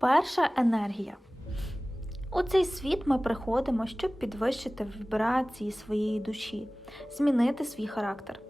Перша енергія. У цей світ ми приходимо, щоб підвищити вібрації своєї душі, змінити свій характер.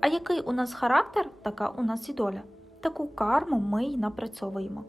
А який у нас характер, така у нас і доля. Таку карму ми й напрацьовуємо.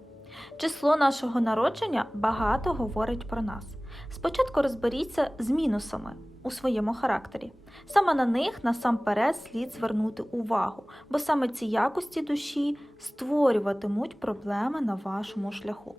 Число нашого народження багато говорить про нас. Спочатку розберіться з мінусами у своєму характері. Саме на них насамперед слід звернути увагу, бо саме ці якості душі створюватимуть проблеми на вашому шляху.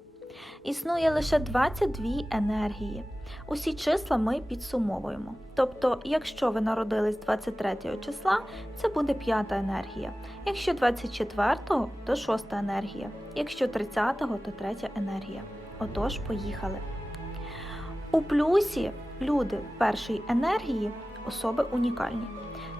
Існує лише 22 енергії. Усі числа ми підсумовуємо. Тобто, якщо ви народились 23 числа, це буде п'ята енергія. Якщо 24-го, то шоста енергія. Якщо 30-го, то третя енергія. Отож, поїхали. У плюсі люди першої енергії особи унікальні,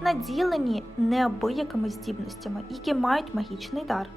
наділені неабиякими здібностями, які мають магічний дар.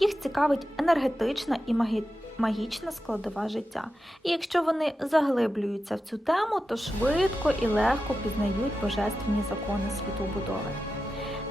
Їх цікавить енергетична і магі... магічна складова життя. І якщо вони заглиблюються в цю тему, то швидко і легко пізнають божественні закони світобудови.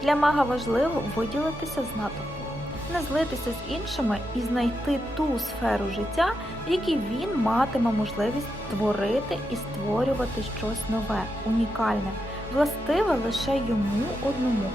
Для мага важливо виділитися з натовпу, не злитися з іншими і знайти ту сферу життя, в якій він матиме можливість творити і створювати щось нове, унікальне, властиве лише йому одному.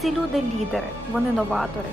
Ці люди лідери, вони новатори,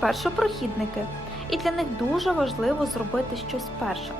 першопрохідники, і для них дуже важливо зробити щось першим.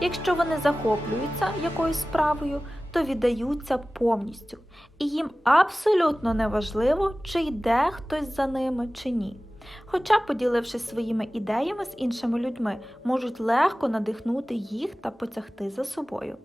Якщо вони захоплюються якоюсь справою, то віддаються повністю, і їм абсолютно не важливо, чи йде хтось за ними чи ні. Хоча, поділившись своїми ідеями з іншими людьми, можуть легко надихнути їх та потягти за собою.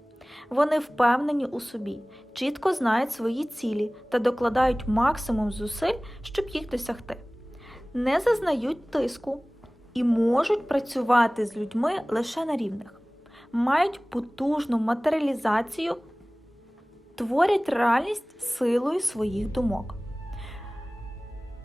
Вони впевнені у собі, чітко знають свої цілі та докладають максимум зусиль, щоб їх досягти. Не зазнають тиску і можуть працювати з людьми лише на рівних, мають потужну матеріалізацію, творять реальність силою своїх думок.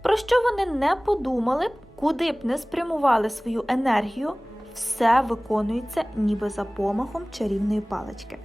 Про що вони не подумали, б, куди б не спрямували свою енергію, все виконується ніби за помахом чарівної палички.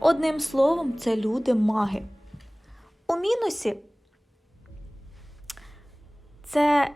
Одним словом, це люди-маги. У мінусі це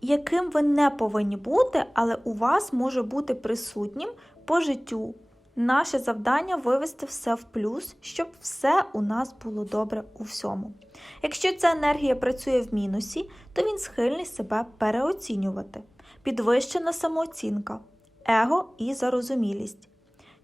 яким ви не повинні бути, але у вас може бути присутнім по життю. Наше завдання вивести все в плюс, щоб все у нас було добре у всьому. Якщо ця енергія працює в мінусі, то він схильний себе переоцінювати, підвищена самооцінка, его і зарозумілість.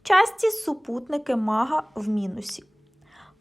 Часті супутники мага в мінусі.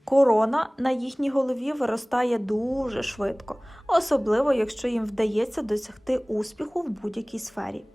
Корона на їхній голові виростає дуже швидко, особливо якщо їм вдається досягти успіху в будь-якій сфері.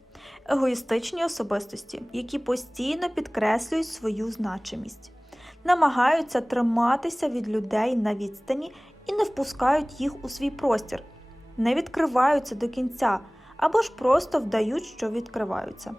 Егоїстичні особистості, які постійно підкреслюють свою значимість, намагаються триматися від людей на відстані і не впускають їх у свій простір, не відкриваються до кінця або ж просто вдають, що відкриваються.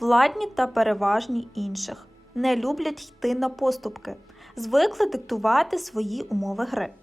Владні та переважні інших не люблять йти на поступки, звикли диктувати свої умови гри.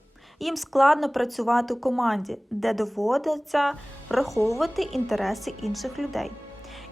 Їм складно працювати у команді, де доводиться враховувати інтереси інших людей,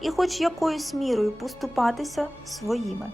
і хоч якоюсь мірою поступатися своїми.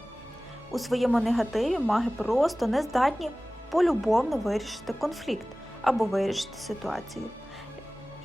У своєму негативі маги просто не здатні полюбовно вирішити конфлікт або вирішити ситуацію.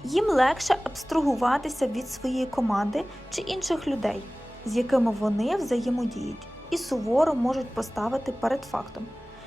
Їм легше абстрагуватися від своєї команди чи інших людей, з якими вони взаємодіють, і суворо можуть поставити перед фактом.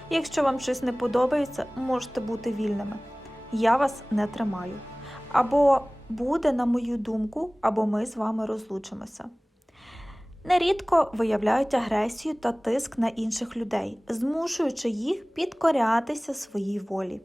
Якщо вам щось не подобається, можете бути вільними. Я вас не тримаю. Або буде, на мою думку, або ми з вами розлучимося. Нерідко виявляють агресію та тиск на інших людей, змушуючи їх підкорятися своїй волі.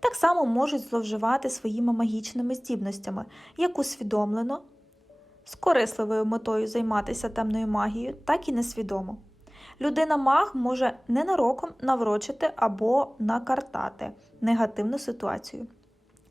Так само можуть зловживати своїми магічними здібностями, як усвідомлено, з корисливою метою займатися темною магією, так і несвідомо. Людина маг може ненароком наврочити або накартати негативну ситуацію.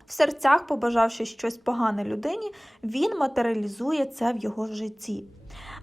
В серцях, побажавши щось погане людині, він матеріалізує це в його житті.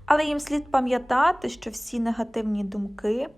Але їм слід пам'ятати, що всі негативні думки,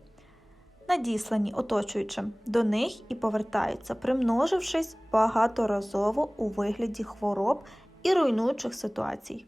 надіслані оточуючим, до них і повертаються, примножившись багаторазово у вигляді хвороб і руйнуючих ситуацій.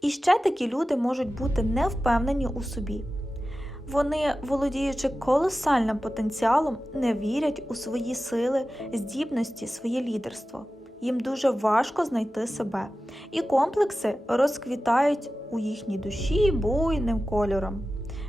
І ще такі люди можуть бути невпевнені у собі. Вони, володіючи колосальним потенціалом, не вірять у свої сили, здібності, своє лідерство. їм дуже важко знайти себе, і комплекси розквітають у їхній душі буйним кольором.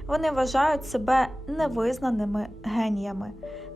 Вони вважають себе невизнаними геніями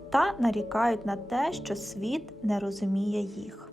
та нарікають на те, що світ не розуміє їх.